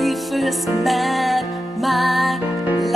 we first met, my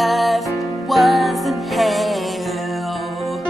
life was in hell.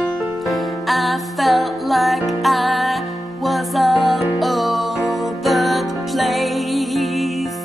I felt like I was all over the place.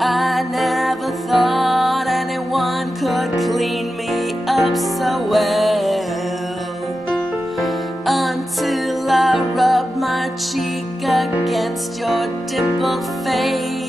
I never thought anyone could clean me up so well until I rubbed my cheek against your dimpled face.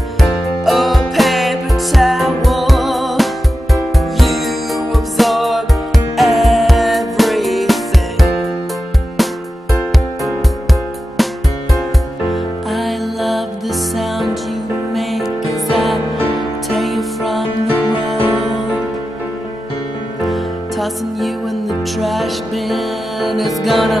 tossing you in the trash bin. Is gonna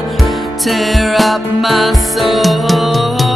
tear up my soul.